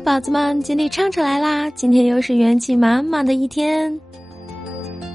宝子们，精力唱出来啦！今天又是元气满满的一天。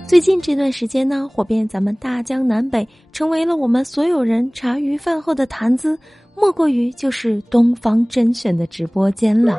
最近这段时间呢，火遍咱们大江南北，成为了我们所有人茶余饭后的谈资，莫过于就是东方甄选的直播间了。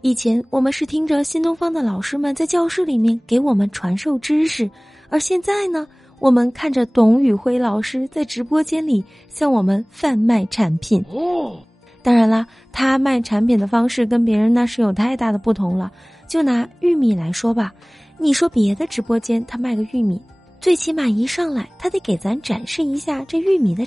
以前我们是听着新东方的老师们在教室里面给我们传授知识，而现在呢，我们看着董宇辉老师在直播间里向我们贩卖产品。哦，当然啦，他卖产品的方式跟别人那是有太大的不同了。就拿玉米来说吧，你说别的直播间他卖个玉米，最起码一上来他得给咱展示一下这玉米的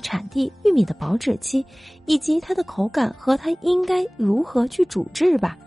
产地、玉米的保质期，以及它的口感和它应该如何去煮制吧。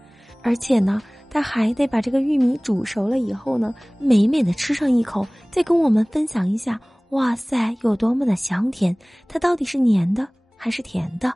而且呢，他还得把这个玉米煮熟了以后呢，美美的吃上一口，再跟我们分享一下，哇塞，有多么的香甜！它到底是黏的还是甜的？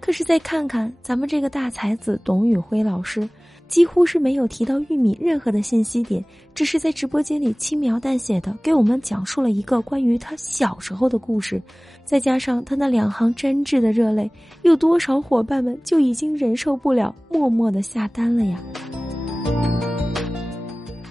可是再看看咱们这个大才子董宇辉老师，几乎是没有提到玉米任何的信息点，只是在直播间里轻描淡写的给我们讲述了一个关于他小时候的故事，再加上他那两行真挚的热泪，有多少伙伴们就已经忍受不了，默默的下单了呀？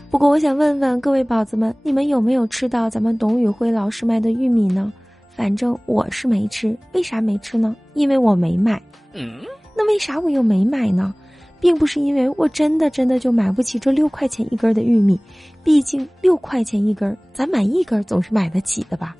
不过我想问问各位宝子们，你们有没有吃到咱们董宇辉老师卖的玉米呢？反正我是没吃，为啥没吃呢？因为我没买。嗯，那为啥我又没买呢？并不是因为我真的真的就买不起这六块钱一根的玉米，毕竟六块钱一根，咱买一根总是买得起的吧。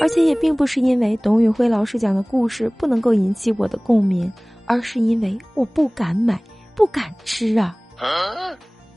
而且也并不是因为董宇辉老师讲的故事不能够引起我的共鸣，而是因为我不敢买，不敢吃啊。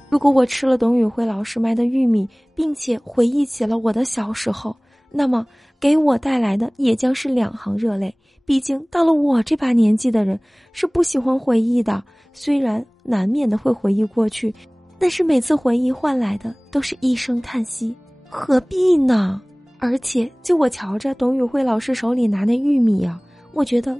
如果我吃了董宇辉老师卖的玉米，并且回忆起了我的小时候。那么，给我带来的也将是两行热泪。毕竟到了我这把年纪的人，是不喜欢回忆的。虽然难免的会回忆过去，但是每次回忆换来的都是一声叹息。何必呢？而且，就我瞧着董宇辉老师手里拿那玉米啊，我觉得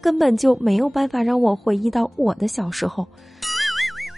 根本就没有办法让我回忆到我的小时候。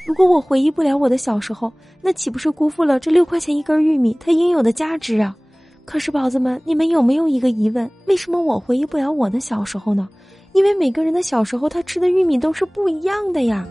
如果我回忆不了我的小时候，那岂不是辜负了这六块钱一根玉米它应有的价值啊？可是，宝子们，你们有没有一个疑问？为什么我回忆不了我的小时候呢？因为每个人的小时候，他吃的玉米都是不一样的呀。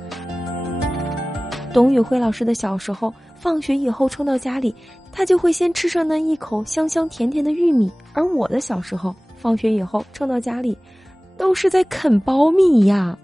董宇辉老师的小时候，放学以后冲到家里，他就会先吃上那一口香香甜甜的玉米；而我的小时候，放学以后冲到家里，都是在啃苞米呀。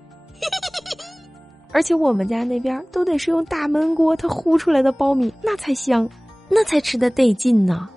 而且我们家那边都得是用大焖锅，它烀出来的苞米那才香，那才吃的得劲呢。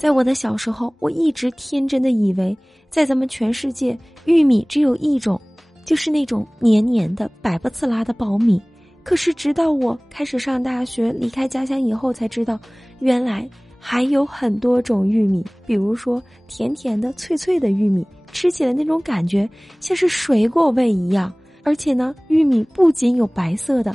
在我的小时候，我一直天真的以为，在咱们全世界，玉米只有一种，就是那种黏黏的、百不刺啦的苞米。可是，直到我开始上大学、离开家乡以后，才知道，原来还有很多种玉米。比如说，甜甜的、脆脆的玉米，吃起来那种感觉像是水果味一样。而且呢，玉米不仅有白色的，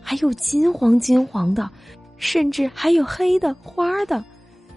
还有金黄金黄的，甚至还有黑的花的。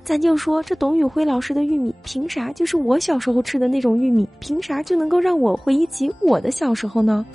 咱就说这董宇辉老师的玉米，凭啥就是我小时候吃的那种玉米？凭啥就能够让我回忆起我的小时候呢？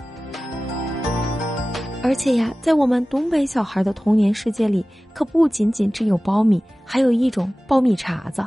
而且呀，在我们东北小孩的童年世界里，可不仅仅只有苞米，还有一种苞米碴子。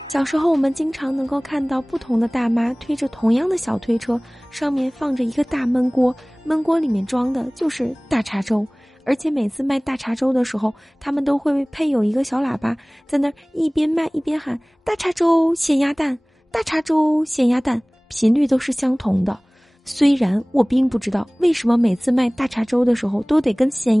小时候，我们经常能够看到不同的大妈推着同样的小推车，上面放着一个大焖锅，焖锅里面装的就是大碴粥。而且每次卖大碴粥的时候，他们都会配有一个小喇叭，在那儿一边卖一边喊“大碴粥咸鸭蛋，大碴粥咸鸭蛋”，频率都是相同的。虽然我并不知道为什么每次卖大碴粥的时候都得跟咸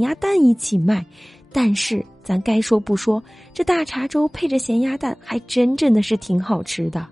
鸭蛋一起卖，但是咱该说不说，这大碴粥配着咸鸭蛋还真真的是挺好吃的。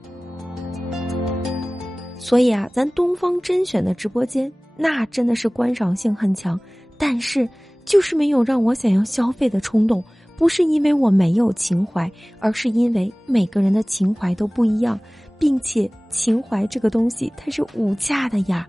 所以啊，咱东方甄选的直播间那真的是观赏性很强，但是。就是没有让我想要消费的冲动，不是因为我没有情怀，而是因为每个人的情怀都不一样，并且情怀这个东西它是无价的呀。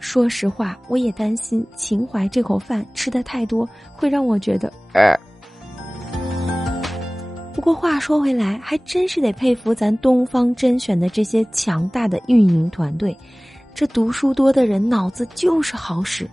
说实话，我也担心情怀这口饭吃的太多会让我觉得。不过话说回来，还真是得佩服咱东方甄选的这些强大的运营团队，这读书多的人脑子就是好使。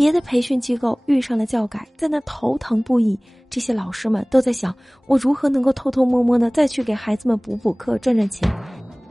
别的培训机构遇上了教改，在那头疼不已。这些老师们都在想，我如何能够偷偷摸摸的再去给孩子们补补课，赚赚钱。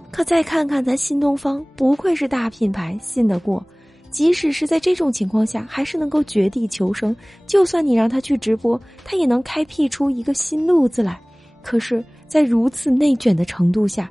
可再看看咱新东方，不愧是大品牌，信得过。即使是在这种情况下，还是能够绝地求生。就算你让他去直播，他也能开辟出一个新路子来。可是，在如此内卷的程度下，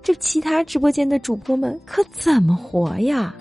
这其他直播间的主播们可怎么活呀？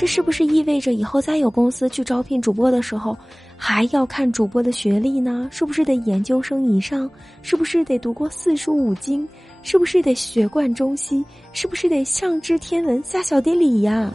这是不是意味着以后再有公司去招聘主播的时候，还要看主播的学历呢？是不是得研究生以上？是不是得读过四书五经？是不是得学贯中西？是不是得上知天文下晓地理呀？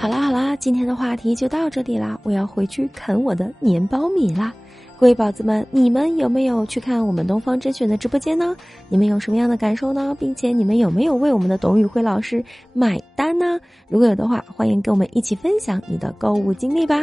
好啦好啦，今天的话题就到这里啦，我要回去啃我的年苞米啦。各位宝子们，你们有没有去看我们东方甄选的直播间呢？你们有什么样的感受呢？并且你们有没有为我们的董宇辉老师买单呢？如果有的话，欢迎跟我们一起分享你的购物经历吧。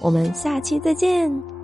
我们下期再见。